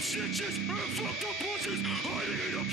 and fucked up hiding in.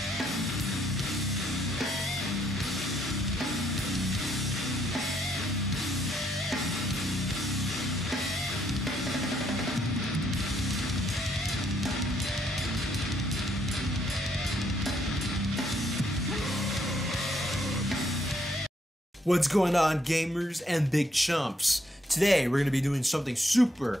What's going on, gamers and big chumps? Today, we're gonna be doing something super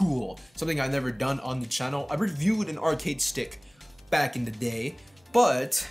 cool, something I've never done on the channel. I reviewed an arcade stick back in the day, but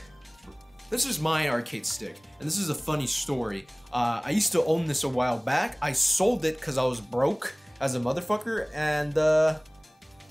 this is my arcade stick, and this is a funny story. Uh, I used to own this a while back. I sold it because I was broke as a motherfucker, and uh,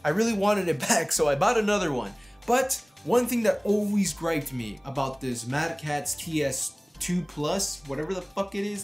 I really wanted it back, so I bought another one. But one thing that always griped me about this Mad Catz TE2 Plus, whatever the fuck it is,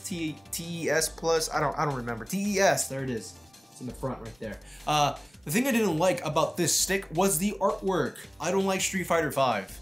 TES Plus, I don't I don't remember. TES, there it is. It's in the front right there. Uh, the thing I didn't like about this stick was the artwork. I don't like Street Fighter 5.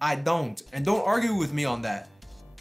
I don't. And don't argue with me on that.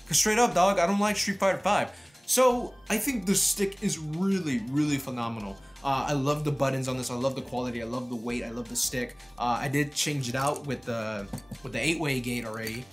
Cause straight up, dog, I don't like Street Fighter 5. So I think the stick is really, really phenomenal. Uh, I love the buttons on this. I love the quality. I love the weight. I love the stick. Uh, I did change it out with the with the eight-way gate already,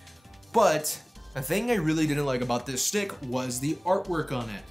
but the thing I really didn't like about this stick was the artwork on it.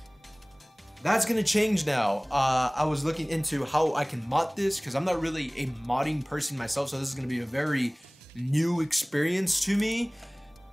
That's gonna change now. Uh, I was looking into how I can mod this because I'm not really a modding person myself, so this is gonna be a very new experience to me.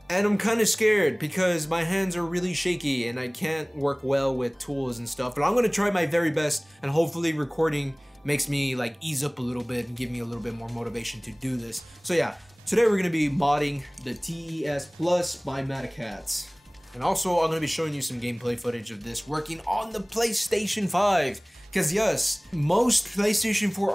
And I'm kind of scared because my hands are really shaky and I can't work well with tools and stuff. But I'm gonna try my very best and hopefully recording makes me like ease up a little bit and give me a little bit more motivation to do this. So yeah, today we're gonna be modding the TES Plus by Mad Catz. And also, I'm gonna be showing you some gameplay footage of this working on the PlayStation 5. Because yes, most PlayStation 4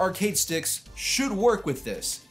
arcade sticks should work with this.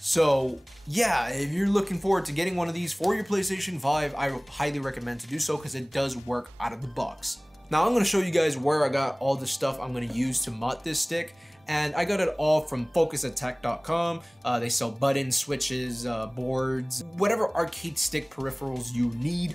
So yeah, if you're looking forward to getting one of these for your PlayStation 5, I highly recommend to do so because it does work out of the box. Now I'm going to show you guys where I got all the stuff I'm going to use to mod this stick. And I got it all from FocusAttack.com. Uh, they sell buttons, switches, uh, boards, whatever arcade stick peripherals you need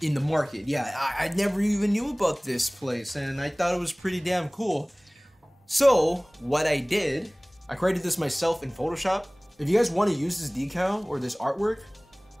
in the market. Yeah, I, I never even knew about this place and I thought it was pretty damn cool. So what I did, I created this myself in Photoshop. If you guys want to use this decal or this artwork,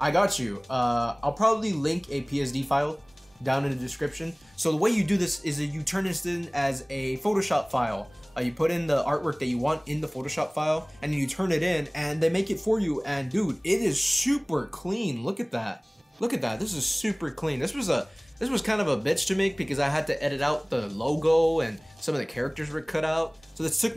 I got you. Uh, I'll probably link a PSD file down in the description. So the way you do this is that you turn this in as a Photoshop file. Uh, you put in the artwork that you want in the Photoshop file, and then you turn it in, and they make it for you. And dude, it is super clean. Look at that. Look at that. This is super clean. This was a this was kind of a bitch to make because I had to edit out the logo and some of the characters were cut out. So this took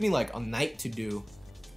me like a night to do.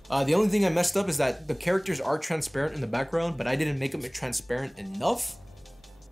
Uh, the only thing I messed up is that the characters are transparent in the background, but I didn't make them transparent enough.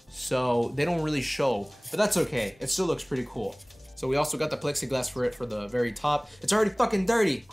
So they don't really show, but that's okay. It still looks pretty cool. So we also got the plexiglass for it for the very top. It's already fucking dirty.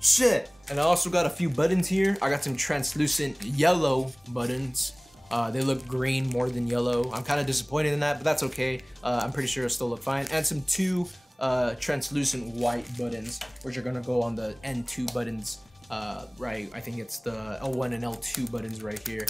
Shit. And I also got a few buttons here. I got some translucent yellow buttons. Uh, they look green more than yellow. I'm kind of disappointed in that, but that's okay. Uh, I'm pretty sure it'll still look fine. And some two uh, translucent white buttons, which are gonna go on the N2 buttons uh, right, I think it's the L1 and L2 buttons right here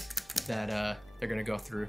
that uh, they're gonna go through.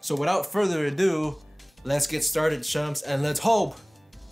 So without further ado, let's get started, chumps, and let's hope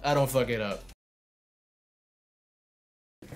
I don't fuck it up.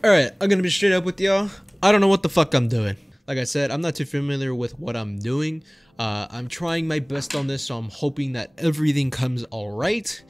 Alright, I'm gonna be straight up with y'all. I don't know what the fuck I'm doing. Like I said, I'm not too familiar with what I'm doing. Uh, I'm trying my best on this, so I'm hoping that everything comes alright.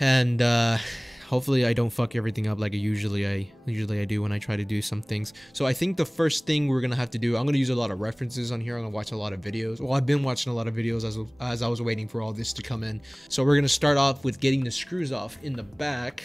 And, uh, hopefully I don't fuck everything up like usually I usually I do when I try to do some things. So I think the first thing we're gonna have to do, I'm gonna use a lot of references on here. I'm gonna watch a lot of videos. Well, I've been watching a lot of videos as as I was waiting for all this to come in. So we're gonna start off with getting the screws off in the back.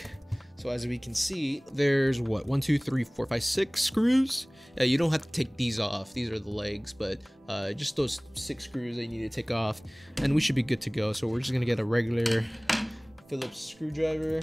So as we can see, there's what one, two, three, four, five, six screws. Yeah, you don't have to take these off. These are the legs, but uh, just those six screws that you need to take off, and we should be good to go. So we're just gonna get a regular Phillips screwdriver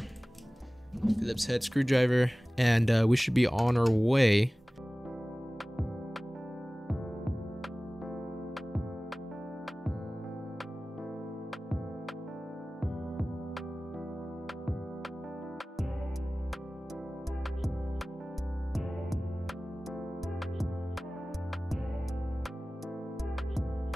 Phillips head screwdriver, and uh, we should be on our way.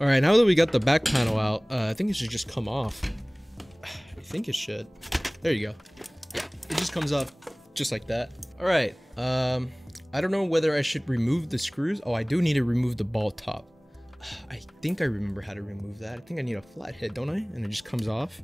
All right, now that we got the back panel out, uh, I think it should just come off. I think it should. There you go. It just comes off just like that. All right, um, I don't know whether I should remove the screws. Oh, I do need to remove the ball top. I think I remember how to remove that. I think I need a flat head, don't I? And it just comes off.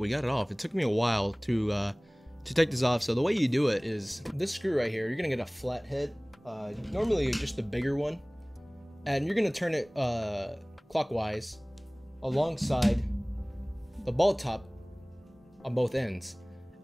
We got it off. It took me a while to uh, to take this off. So the way you do it is this screw right here you're gonna get a flat head uh, normally just the bigger one. And you're gonna turn it uh, clockwise alongside the ball top on both ends.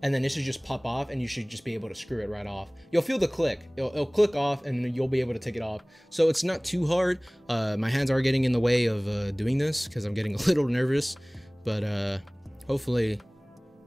And then this should just pop off and you should just be able to screw it right off. You'll feel the click. It'll, it'll click off and you'll be able to take it off. So it's not too hard. Uh, my hands are getting in the way of uh, doing this because i'm getting a little nervous. But uh, hopefully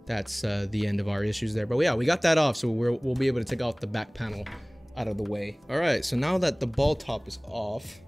that's uh, the end of our issues there. But yeah, we got that off, so we will be able to take off the back panel out of the way. All right, so now that the ball top is off,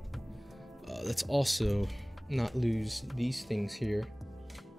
uh, let's also not lose these things here.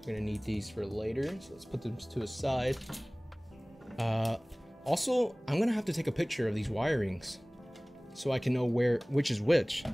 We're gonna need these for later, so let's put them to a side. Uh, also, I'm gonna have to take a picture of these wirings so I can know where which is which.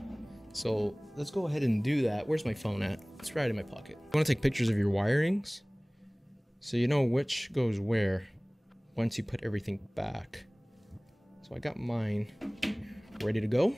So let's go ahead and do that. Where's my phone at? It's right in my pocket. Want to take pictures of your wirings so you know which goes where once you put everything back. So I got mine ready to go.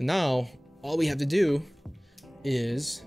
Now all we have to do is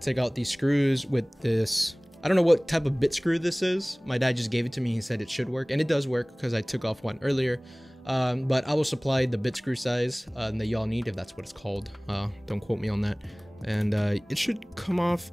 take out these screws with this I don't know what type of bit screw this is. My dad just gave it to me. He said it should work, and it does work because I took off one earlier. Um, but I will supply the bit screw size uh, that y'all need, if that's what it's called. Uh, don't quote me on that. And uh, it should come off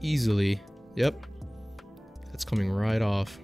easily. Yep, it's coming right off.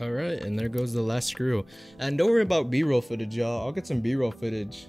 All right, and there goes the last screw. And don't worry about B-roll footage, y'all. I'll get some B-roll footage,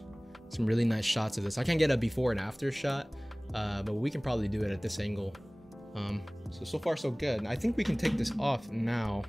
some really nice shots of this. I can't get a before and after shot, uh, but we can probably do it at this angle. Um, so, so far so good. I think we can take this off now.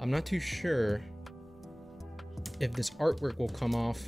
I'm not too sure if this artwork will come off.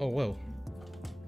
Oh, whoa.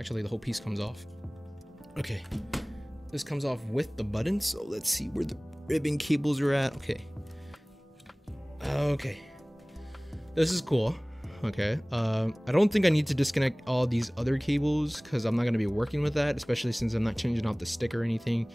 Actually, the whole piece comes off. Okay. This comes off with the button, so let's see where the ribbon cables are at. Okay. Okay. This is cool. Okay. Um, I don't think I need to disconnect all these other cables because I'm not going to be working with that, especially since I'm not changing out the stick or anything.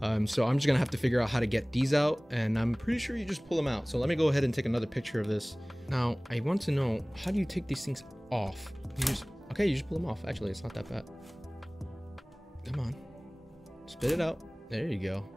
Um, so I'm just going to have to figure out how to get these out and I'm pretty sure you just pull them out. So let me go ahead and take another picture of this. Now, I want to know, how do you take these things off? You just, okay, you just pull them off. Actually, it's not that bad. Come on. Spit it out. There you go.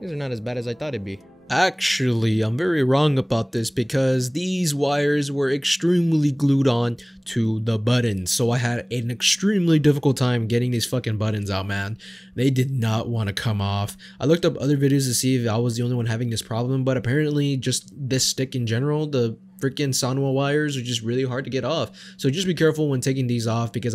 These are not as bad as I thought it'd be. Actually, I'm very wrong about this because these wires were extremely glued on to the buttons. So I had an extremely difficult time getting these fucking buttons out, man. They did not want to come off. I looked up other videos to see if I was the only one having this problem, but apparently just this stick in general, the freaking Sanwa wires are just really hard to get off. So just be careful when taking these off because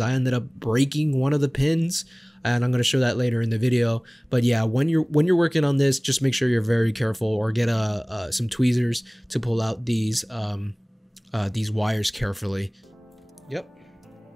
I ended up breaking one of the pins and I'm going to show that later in the video. But yeah, when you're when you're working on this, just make sure you're very careful or get a uh, some tweezers to pull out these um, uh, these wires carefully. Yep,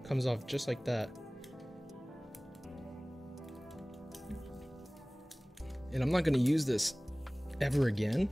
comes off just like that. And I'm not going to use this ever again.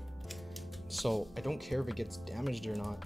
So I don't care if it gets damaged or not.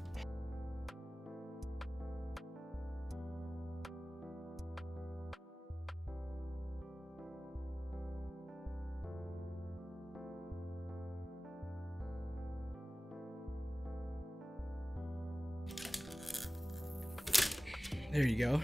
There you go.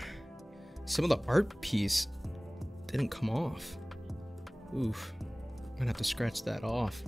Some of the art piece didn't come off. Oof. I'm gonna have to scratch that off.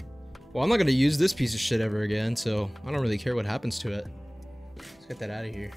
Well, I'm not gonna use this piece of shit ever again, so I don't really care what happens to it. Let's get that out of here.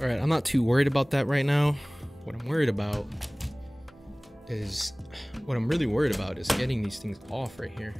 All right, I'm not too worried about that right now. What I'm worried about is, what I'm really worried about is getting these things off right here.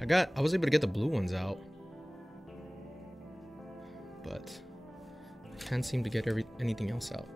I got, I was able to get the blue ones out. Can't seem to get every anything else out.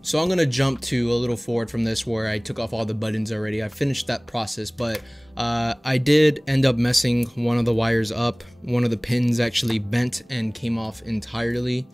So I'm gonna jump to a little forward from this where I took off all the buttons already. I finished that process, but uh, I did end up messing one of the wires up. One of the pins actually bent and came off entirely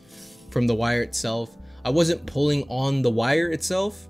from the wire itself. I wasn't pulling on the wire itself.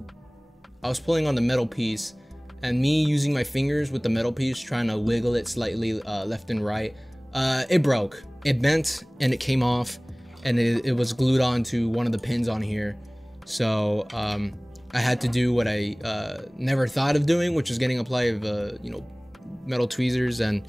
I was pulling on the metal piece and me using my fingers with the metal piece trying to wiggle it slightly uh, left and right. Uh, it broke. It bent and it came off and it, it was glued onto one of the pins on here so um, I had to do what I uh, never thought of doing, which was getting a ply of, uh, you know, metal tweezers and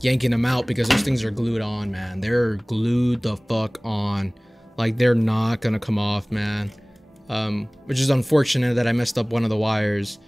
yanking them out because those things are glued on, man. They're glued the fuck on. Like, they're not gonna come off, man. Um, which is unfortunate that I messed up one of the wires.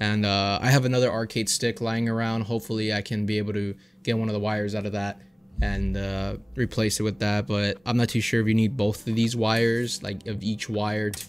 And uh, I have another arcade stick lying around. Hopefully I can be able to get one of the wires out of that and uh, replace it with that. But I'm not too sure if you need both of these wires, like of each wire to,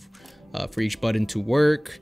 uh, for each button to work.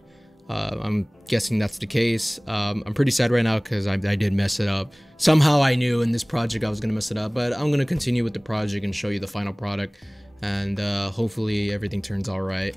Uh, I'm guessing that's the case. Um, I'm pretty sad right now because I, I, did mess it up. Somehow I knew in this project I was going to mess it up, but I'm going to continue with the project and show you the final product. And uh, hopefully everything turns all right.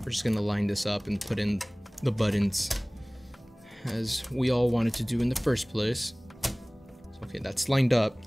We're just to line this up and put in the buttons as we all wanted to do in the first place. Okay, that's lined up.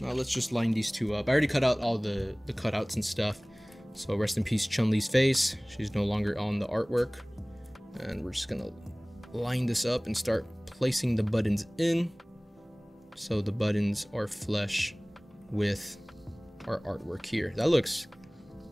Now let's just line these two up. I already cut out all the, the cutouts and stuff. So rest in peace Chun-Li's face. She's no longer on the artwork. And we're just gonna line this up and start placing the buttons in. So the buttons are flush with our artwork here. That looks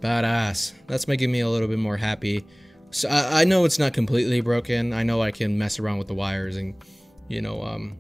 badass. That's making me a little bit more happy. So I, I know it's not completely broken. I know I can mess around with the wires and, you know, um,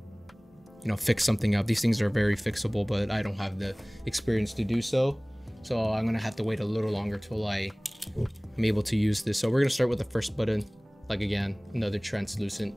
you know, fix something up. These things are very fixable, but I don't have the experience to do so. So I'm gonna have to wait a little longer till I am able to use this. So we're gonna start with the first button. Like again, another translucent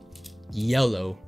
yellow.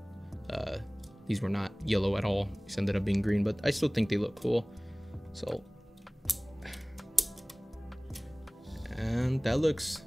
Uh, these were not yellow at all. These ended up being green, but I still think they look cool. So, and that looks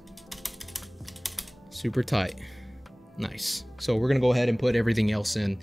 super tight. Nice. So we're gonna go ahead and put everything else in.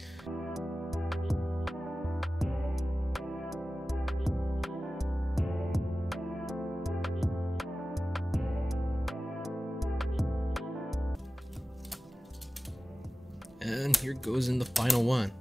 And here goes in the final one.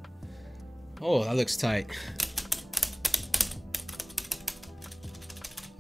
Oh, that looks tight.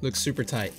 Looks super tight.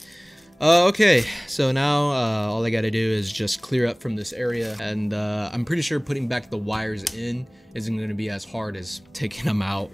Uh, okay, so now uh, all I gotta do is just clear up from this area and uh, I'm pretty sure putting back the wires in isn't gonna be as hard as taking them out.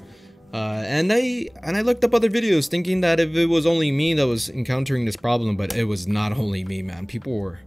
Uh, and I and I looked up other videos thinking that if it was only me that was encountering this problem, but it was not only me, man. People were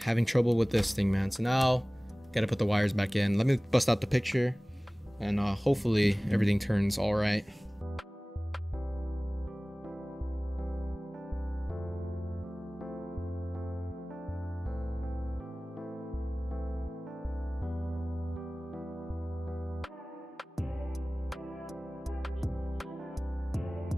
having trouble with this thing, man. So now Gotta put the wires back in. Let me bust out the picture and uh, hopefully everything turns all right.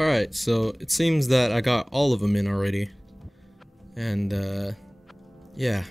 Alright, so it seems that I got all of them in already. And, uh, yeah.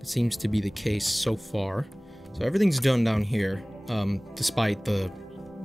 It seems to be the case so far. So everything's done down here, um, despite the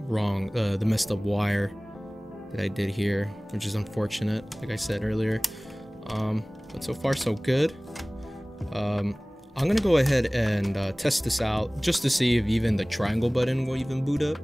wrong, uh, the messed up wire that I did here, which is unfortunate, like I said earlier. Um, but so far so good. Um, I'm gonna go ahead and uh, test this out just to see if even the triangle button will even boot up.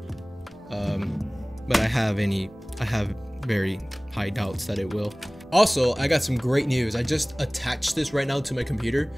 Um, but I have any I have very high doubts that it will. Also, I got some great news. I just attached this right now to my computer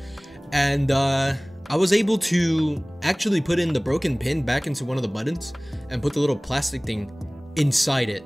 and uh, I was able to actually put in the broken pin back into one of the buttons and put the little plastic thing inside it.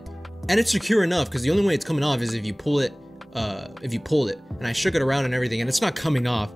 And it's secure enough because the only way it's coming off is if you pull it uh, if you pull it. And I shook it around and everything, and it's not coming off,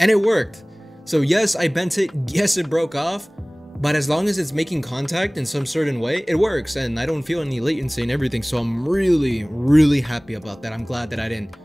and it worked. So yes, I bent it. Yes, it broke off. But as long as it's making contact in some certain way, it works, and I don't feel any latency and everything. So I'm really, really happy about that. I'm glad that I didn't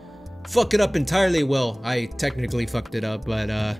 fuck it up entirely. Well, I technically fucked it up, but uh,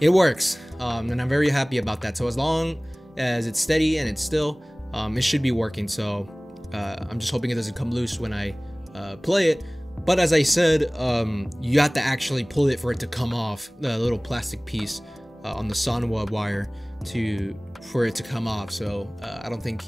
it works, um, and I'm very happy about that. So as long as it's steady and it's still, um, it should be working. So uh, I'm just hoping it doesn't come loose when I uh, play it. But as I said, um, you have to actually pull it for it to come off the little plastic piece uh, on the Sanwa wire to for it to come off. So uh, I don't think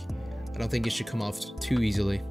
I don't think it should come off too easily.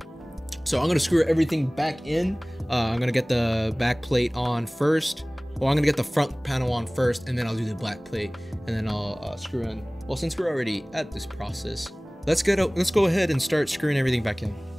So I'm gonna screw everything back in. Uh, I'm gonna get the back plate on first. Well, I'm gonna get the front panel on first, and then I'll do the black plate, and then I'll uh, screw in. Well, since we're already at this process, let's get let's go ahead and start screwing everything back in.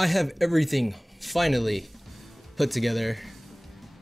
I have everything finally put together.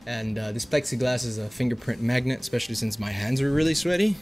And uh, this plexiglass is a fingerprint magnet, especially since my hands are really sweaty.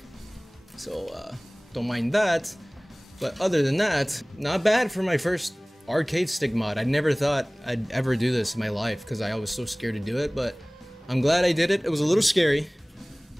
So uh, don't mind that. But other than that, not bad for my first arcade stick mod. I never thought I'd ever do this in my life because I was so scared to do it. But I'm glad I did it. It was a little scary.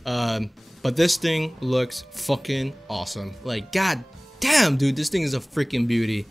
Um, but this thing looks fucking awesome. Like, god damn, dude, this thing is a freaking beauty.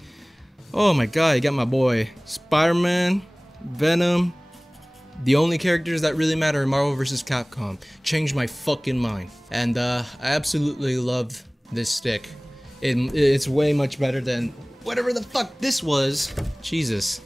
Oh my god, I got my boy Spider-Man, Venom. The only characters that really matter in Marvel vs. Capcom. Changed my fucking mind. And uh, I absolutely love this stick. It, it's way much better than whatever the fuck this was. Jesus.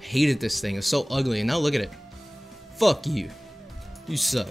Hated this thing. It's so ugly. And now look at it. Fuck you. You suck.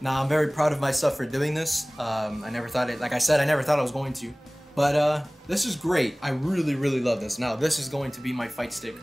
Nah, I'm very proud of myself for doing this. Um, I never thought it, like I said, I never thought I was going to. But uh, this is great. I really, really love this. Now, this is going to be my fight stick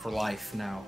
for life now.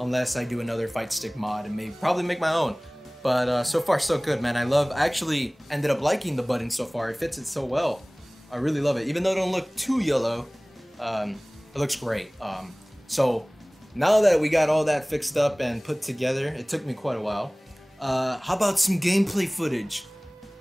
Unless I do another fight stick mod and maybe probably make my own. But uh, so far, so good, man. I love, I actually ended up liking the button so far. It fits it so well. I really love it. Even though it don't look too yellow, um, it looks great. Um, so now that we got all that fixed up and put together, it took me quite a while. Uh, how about some gameplay footage?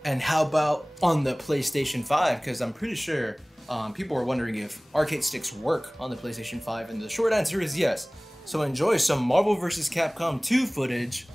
And how about on the PlayStation 5? Because I'm pretty sure um, people are wondering if arcade sticks work on the PlayStation 5, and the short answer is yes. So enjoy some Marvel vs. Capcom 2 footage.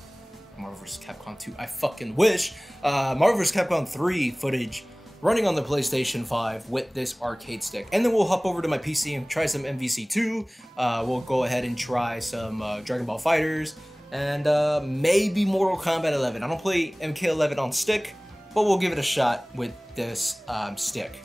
Marvel vs. Capcom 2, I fucking wish. Uh, Marvel vs. Capcom 3 footage running on the PlayStation 5 with this arcade stick. And then we'll hop over to my PC and try some MVC2. Uh, we'll go ahead and try some uh, Dragon Ball FighterZ and uh, maybe Mortal Kombat 11. I don't play MK11 on stick, but we'll give it a shot with this um, stick.